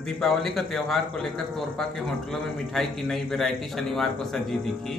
दीपावली का त्यौहार को लेकर तोरपा के होटलों में मिठाई की नई वैरायटी शनिवार को सजी दिखी।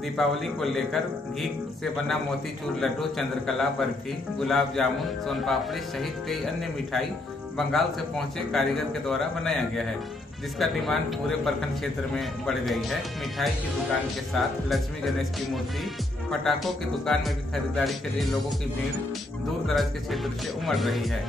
दीपावली को लेकर घी से बना मोतीचूर लड्डू, चंद्रकला बर्फ़ी, गुलाब जामुन, सोन पापड़ी सहित कई अन्य मिठाई बंगाल से पहुँचे कारीगर के द्वारा बनाया गया है, जिसका डिमांड पूरे प्रखंड क्षेत्र में बढ़ गई है। मिठाई की दुकान के साथ लक्ष्मी गणेश की मूर्ति, पटाखों की दुकान में भी खरीदारी के लिए लोगों की भीड़ दूर दराज के क्षेत्र से उमड़ रही है।